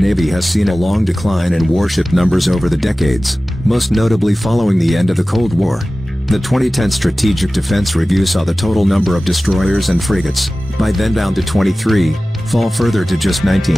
Navy has seen a long decline in warship numbers over the decades, most notably following the end of the Cold War. The 2010 Strategic Defense Review saw the total number of destroyers and frigates, by then down to 23, fall further to just 19.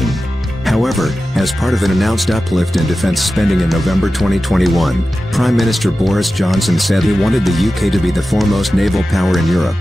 However, as part of an announced uplift in defense spending in November 2021, Prime Minister Boris Johnson said he wanted the UK to be the foremost naval power in Europe.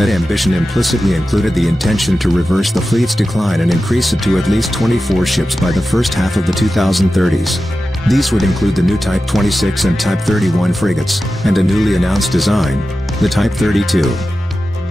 That ambition implicitly included the intention to reverse the fleet's decline and increase it to at least 24 ships by the first half of the 2030s. These would include the new Type 26 and Type 31 frigates, and a newly announced design, the Type 32.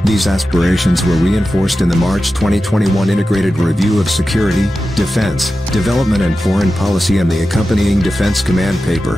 These aspirations were reinforced in the March 2021 Integrated Review of Security, Defense, Development and Foreign Policy and the accompanying Defense Command Paper.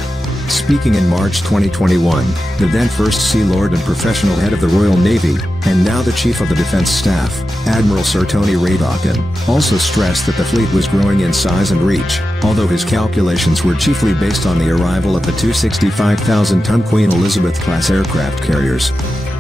Speaking in March 2021, the then First Sea Lord and professional head of the Royal Navy, and now the Chief of the Defense Staff, Admiral Sir Tony Radakin, also stressed that the fleet was growing in size and reach, although his calculations were chiefly based on the arrival of the two 65,000-ton Queen Elizabeth-class aircraft carriers.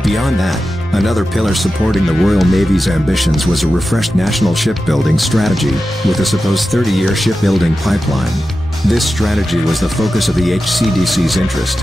Beyond that, another pillar supporting the Royal Navy's ambitions was a refreshed national shipbuilding strategy, with a supposed 30-year shipbuilding pipeline. This strategy was the focus of the HCDC's interest.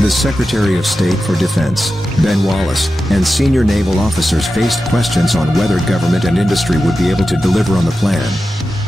The Secretary of State for Defense, Ben Wallace, and senior naval officers faced questions on whether government and industry would be able to deliver on the plan.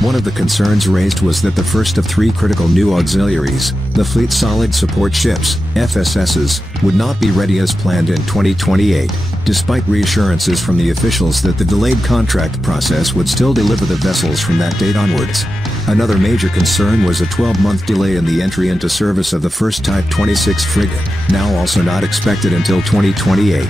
One of the concerns raised was that the first of three critical new auxiliaries, the Fleet Solid Support Ships, FSSs, would not be ready as planned in 2028, despite reassurances from the officials that the delayed contract process would still deliver the vessels from that date onwards. Another major concern was a 12-month delay in the entry into service of the first Type 26 frigate, now also not expected until 2028.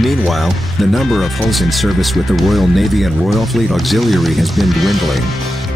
Meanwhile, the number of hulls in service with the Royal Navy and Royal Fleet Auxiliary has been dwindling.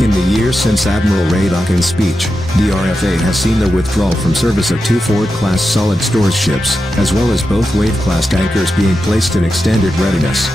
In the years since Admiral Radakin's speech, the RFA has seen the withdrawal from service of two Fort-class solid stores ships, as well as both Wave-class tankers being placed in extended readiness.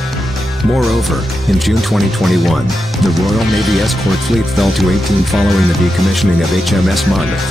Moreover, in June 2021, the Royal Navy escort fleet fell to 18 following the decommissioning of HMS Monmouth.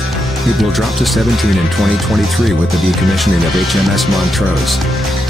It will drop to 17 in 2023 with the decommissioning of HMS Montrose.